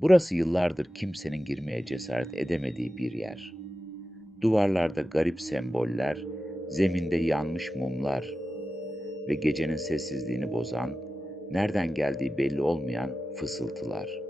Burası yıllardır kimsenin girmeye cesaret edemediği bir yer. Duvarlarda garip semboller, zeminde yanmış mumlar ve gecenin sessizliğini bozan, nereden geldiği belli olmayan fısıltılar.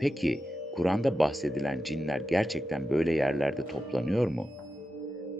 Peki Kur'an'da bahsedilen cinler gerçekten böyle yerlerde toplanıyor mu?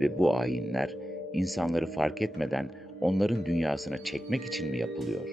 Ve bu ayinler insanları fark etmeden onların dünyasına çekmek için mi yapılıyor?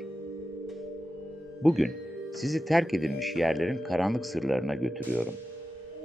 Bugün sizi terk edilmiş yerlerin karanlık sırlarına götürüyorum.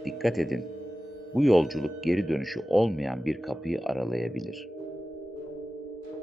Dikkat edin, bu yolculuk geri dönüşü olmayan bir kapıyı aralayabilir.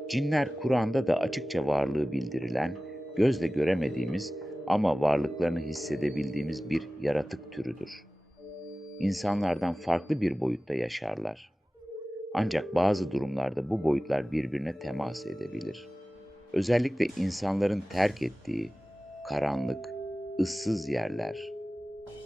Cinler Kur'an'da da açıkça varlığı bildirilen, gözle göremediğimiz ama varlıklarını hissedebildiğimiz bir yaratık türüdür. İnsanlardan farklı bir boyutta yaşarlar. Ancak bazı durumlarda bu boyutlar birbirine temas edebilir. Özellikle insanların terk ettiği karanlık, ıssız yerler.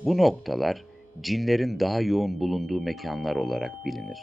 Bu noktalar cinlerin daha yoğun bulunduğu mekanlar olarak bilinir.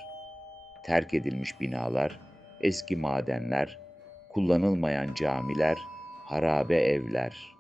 Terk edilmiş binalar, eski madenler, kullanılmayan camiler, harabe evler.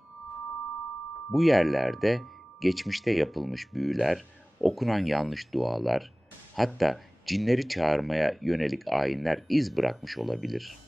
Bu yerlerde geçmişte yapılmış büyüler, okunan yanlış dualar, hatta cinleri çağırmaya yönelik ayinler iz bırakmış olabilir.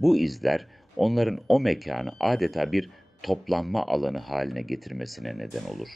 Bu izler onların o mekanı adeta bir toplanma alanı haline getirmesine neden olur.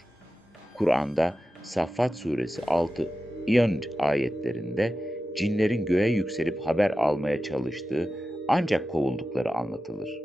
Kur'an'da Saffat suresi 6 İyon ayetlerinde cinlerin göğe yükselip haber almaya çalıştığı ancak kovuldukları anlatılır.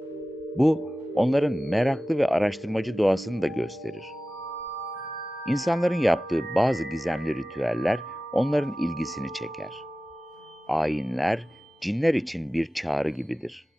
Bu onların meraklı ve araştırmacı doğasını da gösterir. İnsanların yaptığı bazı gizemli ritüeller onların ilgisini çeker. Ayinler cinler için bir çağrı gibidir.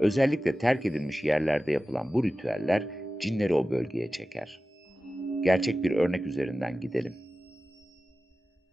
Özellikle terk edilmiş yerlerde yapılan bu ritüeller cinleri o bölgeye çeker. Gerçek bir örnek üzerinden gidelim.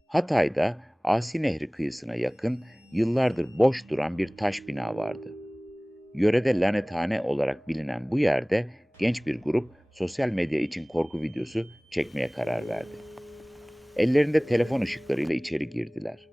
Hatay'da Asi Nehri kıyısına yakın yıllardır boş duran bir taş bina vardı. Yörede lanethane olarak bilinen bu yerde genç bir grup sosyal medya için korku videosu çekmeye karar verdi. Ellerinde telefon ışıklarıyla içeri girdiler.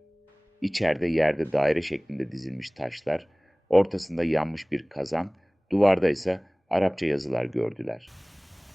İçeride yerde daire şeklinde dizilmiş taşlar, ortasında yanmış bir kazan, duvarda ise Arapça yazılar gördüler.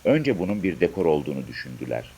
Önce bunun bir dekor olduğunu düşündüler.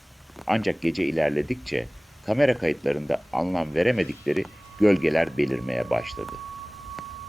Ancak gece ilerledikçe kamera kayıtlarında anlam veremedikleri gölgeler belirmeye başladı.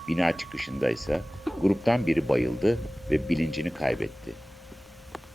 Bina çıkışında ise gruptan biri bayıldı ve bilincini kaybetti.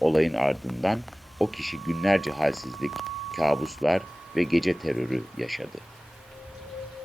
Olayın ardından o kişi günlerce halsizlik, kabuslar ve gece terörü yaşadı.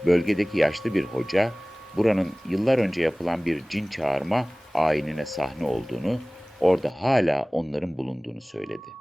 Bölgedeki yaşlı bir hoca buranın yıllar önce yapılan bir cin çağırma ayinine sahne olduğunu, orada hala onların bulunduğunu söyledi.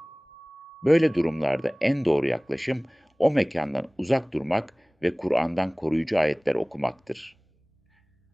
Böyle durumlarda en doğru yaklaşım o mekandan uzak durmak ve Kur'an'dan koruyucu ayetler okumaktır.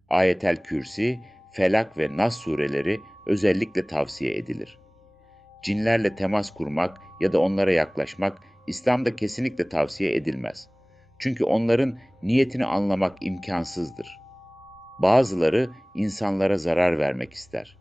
Ayetel Kürsi, Felak ve Nas sureleri özellikle tavsiye edilir. Cinlerle temas kurmak ya da onlara yaklaşmak İslam'da kesinlikle tavsiye edilmez. Çünkü onların niyetini anlamak imkansızdır. Bazıları insanlara zarar vermek ister.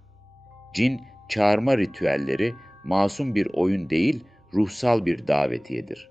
Cin çağırma ritüelleri masum bir oyun değil, ruhsal bir davetiyedir.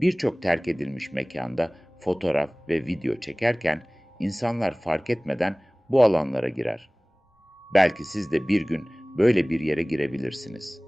Birçok terk edilmiş mekanda fotoğraf ve video çekerken insanlar fark etmeden bu alanlara girer. Belki siz de bir gün böyle bir yere girebilirsiniz.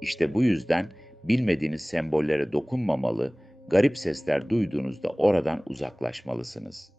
İşte bu yüzden bilmediğiniz sembollere dokunmamalı, garip sesler duyduğunuzda oradan uzaklaşmalısınız.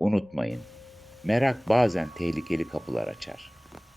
Unutmayın, merak bazen tehlikeli kapılar açar.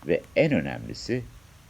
Ve en önemlisi,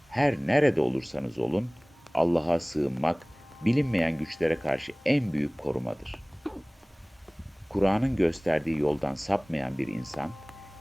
her nerede olursanız olun, Allah'a sığınmak, bilinmeyen güçlere karşı en büyük korumadır. Kur'an'ın gösterdiği yoldan sapmayan bir insan,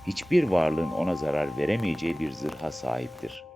hiçbir varlığın ona zarar veremeyeceği bir zırha sahiptir.